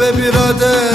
be birader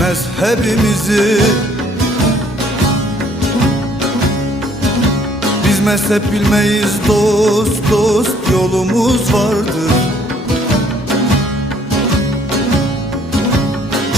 mezhebimizi. Biz mezhep bilmeyiz dost dost yolumuz vardır.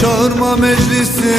Çağırma meclisi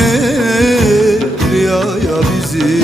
riyaya bizi.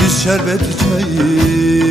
Biz şerbet içmeyiz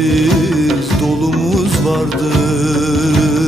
dolumuz vardır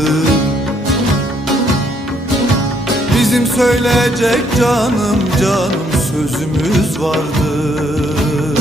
söyleyecek canım canım sözümüz vardır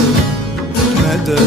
Medet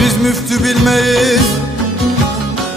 Biz müftü bilmeyiz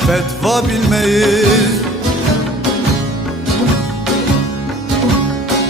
Fetva bilmeyiz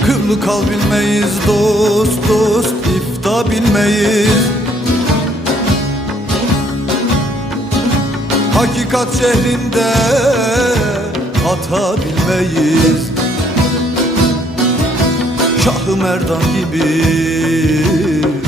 Kırlı kal bilmeyiz Dost dost ifta bilmeyiz. Hakikat şehrinde hata bilmeyiz. Şahı Merdan gibi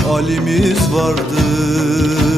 alimiz vardır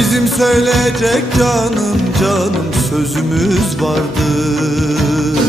Bizim söyleyecek canım canım sözümüz vardır.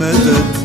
Medet.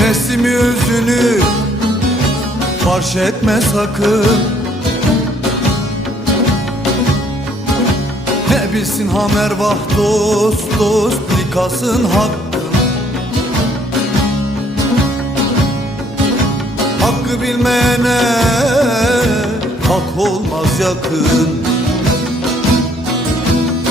Neslimi özünü farş etme sakın. Ne bilsin hamervah dost dost likasın hakkın Hakkı bilmeyene hak olmaz yakın.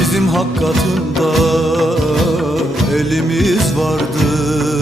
Bizim hakkatında elimiz vardır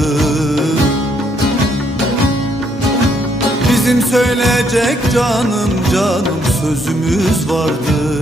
Bizim söyleyecek canım canım sözümüz vardır